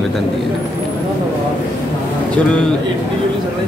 निवेदन दिए चुल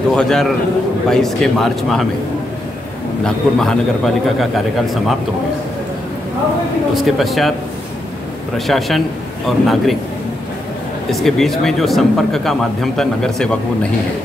2022 के मार्च माह में नागपुर महानगर पालिका का कार्यकाल समाप्त हो गया। उसके पश्चात प्रशासन और नागरिक इसके बीच में जो संपर्क का माध्यम था, नगर सेवक वो नहीं है।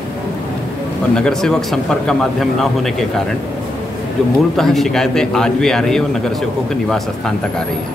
और नगर सेवक संपर्क का माध्यम न होने के कारण जो मूलतः शिकायतें आज भी आ रही है, वो नगर सेवकों के निवास स्थान तक आ रही है।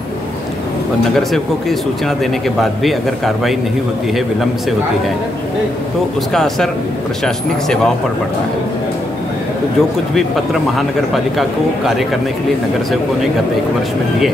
और नगर सेवकों की सूचना देने के बाद भी अगर कार्रवाई नहीं होती है, विलंब से होती है तो उसका असर प्रशासनिक सेवाओं पर पड़ता है। तो जो कुछ भी पत्र महानगर पालिका को कार्य करने के लिए नगर सेवकों ने गत एक वर्ष में दिए,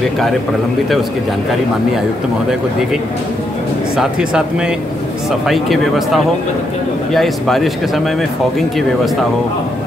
वे कार्य प्रलंबित है, उसकी जानकारी माननीय आयुक्त महोदय को दी गई। साथ ही साथ में सफ़ाई की व्यवस्था हो या इस बारिश के समय में फॉगिंग की व्यवस्था हो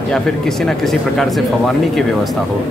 या फिर किसी न किसी प्रकार से फवारनी की व्यवस्था हो,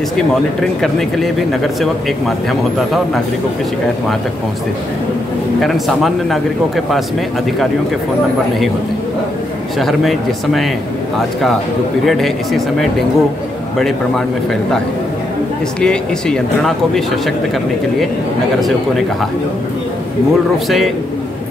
इसकी मॉनिटरिंग करने के लिए भी नगर सेवक एक माध्यम होता था और नागरिकों की शिकायत वहाँ तक पहुँचती थी। कारण सामान्य नागरिकों के पास में अधिकारियों के फ़ोन नंबर नहीं होते। शहर में जिस समय आज का जो पीरियड है, इसी समय डेंगू बड़े प्रमाण में फैलता है। इसलिए इस यंत्रणा को भी सशक्त करने के लिए नगर सेवकों ने कहा है। मूल रूप से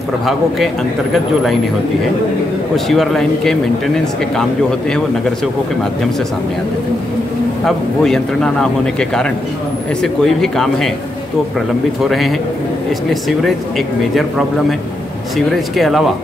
प्रभागों के अंतर्गत जो लाइनें होती है, वो शिवर लाइन के मेंटेनेंस के काम जो होते हैं, वो नगर सेवकों के माध्यम से सामने आते थे अब वो यंत्रणा ना होने के कारण ऐसे कोई भी काम है तो प्रलंबित हो रहे हैं। इसलिए सीवरेज एक मेजर प्रॉब्लम है। सीवरेज के अलावा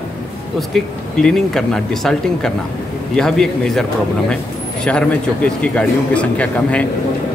उसकी क्लीनिंग करना डिसाल्टिंग करना, यह भी एक मेजर प्रॉब्लम है। शहर में, चूँकि इसकी गाड़ियों की संख्या कम है,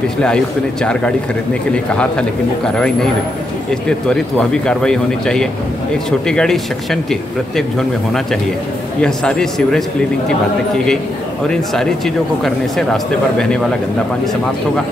पिछले आयुक्त ने चार गाड़ी खरीदने के लिए कहा था, लेकिन वो कार्रवाई नहीं हुई। इसलिए त्वरित वह भी कार्रवाई होनी चाहिए। एक छोटी गाड़ी सेक्शन के प्रत्येक जोन में होना चाहिए। यह सारी सीवरेज क्लीनिंग की बातें की गई और इन सारी चीज़ों को करने से रास्ते पर बहने वाला गंदा पानी समाप्त होगा।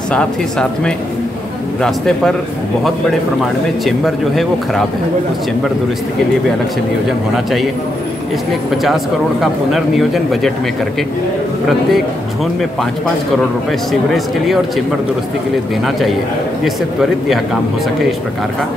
साथ ही साथ में रास्ते पर बहुत बड़े प्रमाण में चेंबर जो है वो ख़राब है। उस चेंबर दुरुस्ती के लिए भी अलग से नियोजन होना चाहिए। इसलिए 50 करोड़ का पुनर्नियोजन बजट में करके प्रत्येक जोन में पाँच पाँच करोड़ रुपए सीवरेज के लिए और चेंबर दुरुस्ती के लिए देना चाहिए जिससे त्वरित यह काम हो सके। इस प्रकार का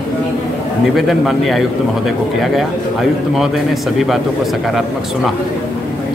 निवेदन माननीय आयुक्त महोदय को किया गया। आयुक्त महोदय ने सभी बातों को सकारात्मक सुना।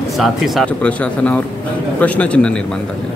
साथ ही साथ प्रशासन प्रशासनावर प्रश्नचिन्ह निर्माण झाले.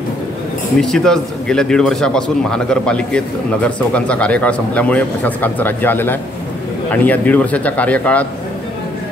निश्चितच गेल्या दीड वर्षापासून महानगरपालिकेत नगरसेवकांचा कार्यकाळ संपल्यामुळे प्रशासकांचं राज्य आलेलं आहे. आणि या दीड वर्षाच्या कार्यकाळात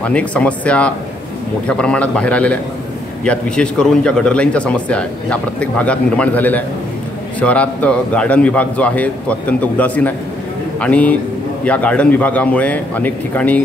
अनेक समस्या मोठ्या प्रमाणात बाहेर आलेल्या आहे यात विशेष करून ज्या गडरलाईनच्या समस्या आहे ह्या प्रत्येक भागात निर्माण झालेल्या आहे शहरात गार्डन विभाग जो आहे तो अत्यंत उदासीन आहे. आणि या गार्डन विभागामुळे अनेक ठिकाणी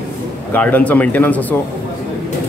गार्डनचं मेंटेनन्स असो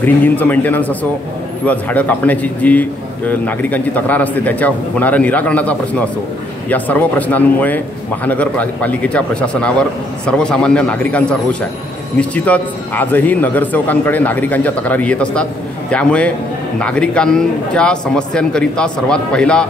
ग्रीनजीनचं मेंटेनन्स असो किंवा झाडं कापण्याची जी नागरिकांची तक्रार असते त्याच्या होणाऱ्या निराकरणाचा प्रश्न असो या सर्व प्रश्नांमुळे महानगर पालिकेच्या प्रशासनावर सर्वसामान्य नागरिकांचा रोष आहे. निश्चितच आजही नगरसेवकांकडे नागरिकांच्या तक्रारी येत असतात. त्यामुळे नागरिकांच्या समस्यांकरिता सर्वात पहिला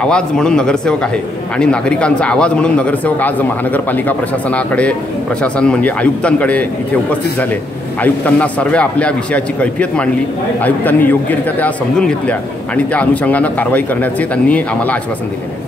आवाज म्हणून नगरसेवक आहे आणि नागरिकांचा आवाज म्हणून नगरसेवक आज महानगरपालिका प्रशासनाकडे प्रशासन म्हणजे आयुक्तांकडे इथे उपस्थित झाले. आयुक्तांना सर्व आपल्या विषयाची कैफियत मांडली. आयुक्तांनी योग्यरित्या त्या समजून घेतल्या आणि त्या अनुषंगानं कारवाई करण्याचे त्यांनी आम्हाला आश्वासन दिले